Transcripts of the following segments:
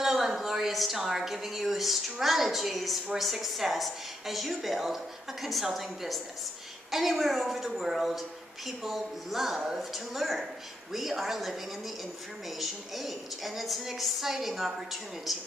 Hello, I'm Gloria Starr, giving you strategies for success as you build a consulting business. Anywhere over the world, people love to learn. We are living in the information age, and it's an exciting opportunity.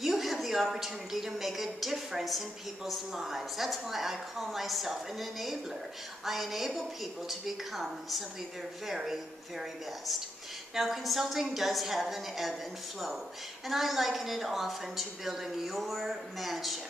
You have the opportunity to make a difference in people's lives. That's why I call myself an enabler. I enable people to become simply their very, very best. Now, consulting does have an ebb and flow, and I liken it often to building your mansion.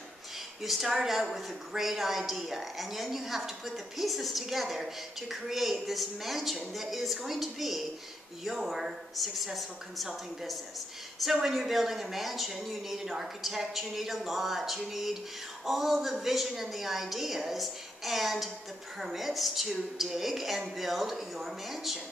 You start out with a great idea, and then you have to put the pieces together to create this mansion that is going to be your successful consulting business. So when you're building a mansion, you need an architect, you need a lot, you need all the vision and the ideas and the permits to dig and build your mansion.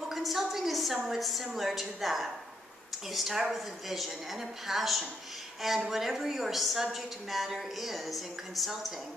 Well, consulting is somewhat similar to that. You start with a vision and a passion, and whatever your subject matter is in consulting,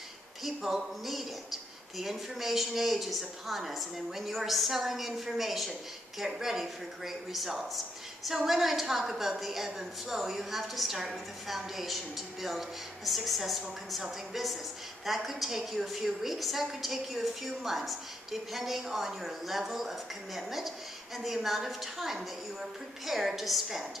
people need it. The information age is upon us, and when you're selling information, get ready for great results. So when I talk about the ebb and flow, you have to start with a foundation to build a successful consulting business. That could take you a few weeks, that could take you a few months, depending on your level of commitment and the amount of time that you are prepared to spend.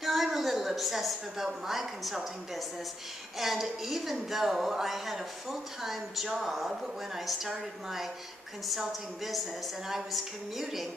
Now, I'm a little obsessive about my consulting business, and even though I had a full-time job when I started my consulting business and I was commuting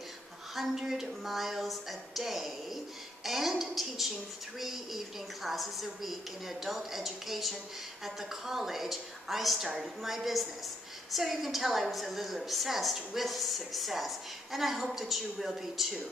100 miles teaching three evening classes a week in adult education at the college, I started my business. So you can tell I was a little obsessed with success, and I hope that you will be too.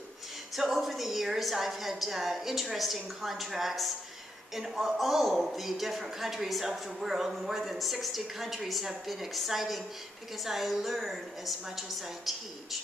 So over the years, I've had uh, interesting contracts in all the different countries of the world. More than 60 countries have been exciting because I learn as much as I teach.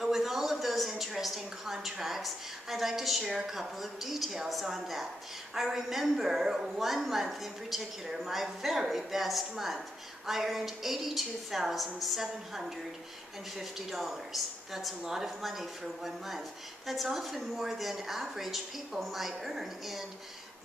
But with all of those interesting contracts, I'd like to share a couple of details on that. I remember one month in particular, my very best month, I earned $82,750. That's a lot of money for one month. That's often more than average people might earn in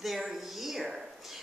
their year.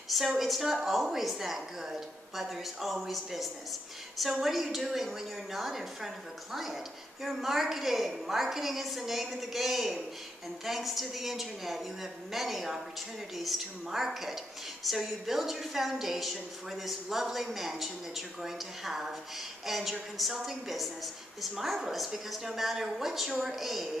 So it's not always that good, but there's always business. So what are you doing when you're not in front of a client? You're marketing. Marketing is the name of the game. And thanks to the internet, you have many opportunities to market. So you build your foundation for this lovely mansion that you're going to have. And your consulting business is marvelous because no matter what your age,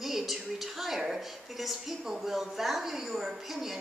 need to retire because people will value your opinion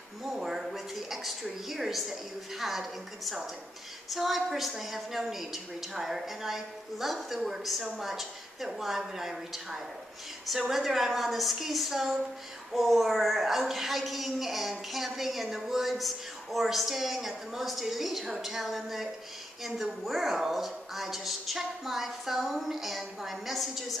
more with the extra years that you've had in consulting. So I personally have no need to retire and I love the work so much that why would I retire? So whether I'm on the ski slope or out hiking and camping in the woods or staying at the most elite hotel in the in the world, I just check my phone and my messages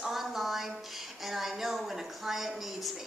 online and I know when a client needs me.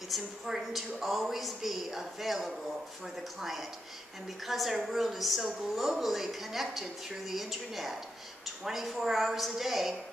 It's important to always be available for the client. And because our world is so globally connected through the internet, 24 hours a day,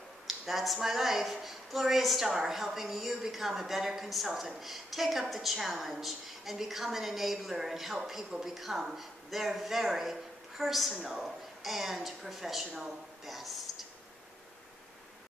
that's my life. Gloria Starr, helping you become a better consultant. Take up the challenge and become an enabler and help people become their very personal and professional best.